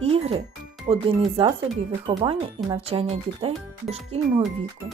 Ігри один із засобів виховання і навчання дітей дошкільного віку.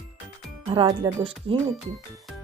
Гра для дошкільників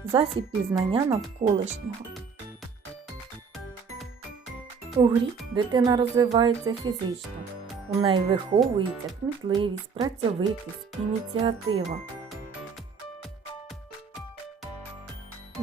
засіб пізнання навколишнього. У грі дитина розвивається фізично. У неї виховується кмітливість, працьовитість, ініціатива.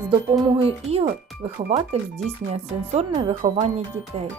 З допомогою ігор вихователь здійснює сенсорне виховання дітей,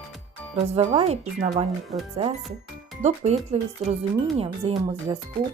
розвиває пізнавальні процеси, допитливість, розуміння взаємозв'язку,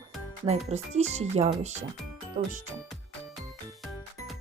найпростіші явища тощо.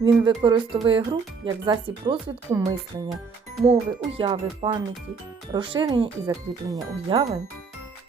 Він використовує гру як засіб розвитку мислення, мови, уяви, пам'яті, розширення і закріплення уявин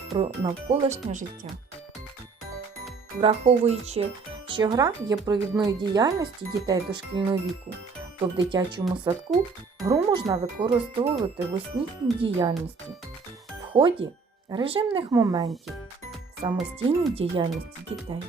про навколишнє життя. Враховуючи, що гра є провідною діяльністю дітей дошкільного віку, то в дитячому садку гру можна використовувати в освітній діяльності, в ході режимних моментів, самостійній діяльності дітей.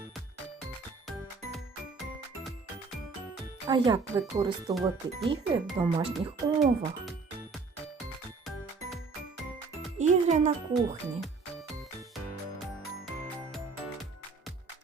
А як використовувати ігри в домашніх умовах? Ігри на кухні.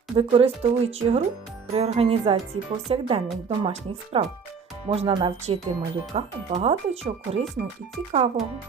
Використовуючи гру при організації повсякденних домашніх справ, можна навчити малюка багато чого корисного і цікавого.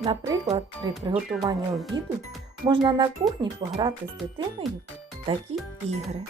Наприклад, при приготуванні обіду можна на кухні пограти з дитиною такі ігри.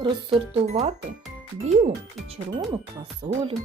Розсортувати білу і червону квасолю.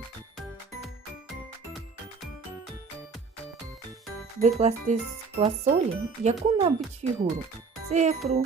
Викласти з квасолі яку-небудь фігуру, цифру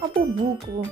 або букву.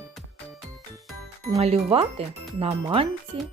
Малювати на манці.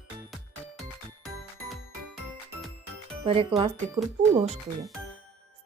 Перекласти крупу ложкою,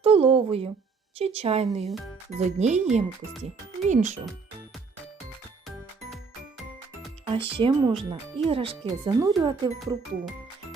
столовою чи чайною з однієї ємкості в іншу. А ще можна іграшки занурювати в крупу,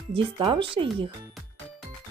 діставши їх,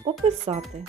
описати.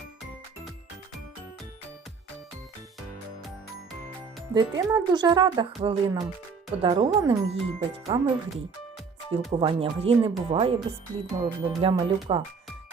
Дитина дуже рада хвилинам, подарованим їй батьками в грі. Спілкування в грі не буває безплідного для малюка.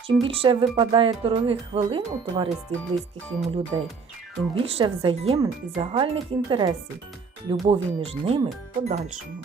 Чим більше випадає дорогих хвилин у товаристві близьких йому людей, тим більше взаємин і загальних інтересів, любові між ними в подальшому.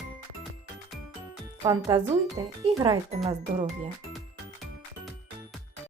Фантазуйте і грайте на здоров'я!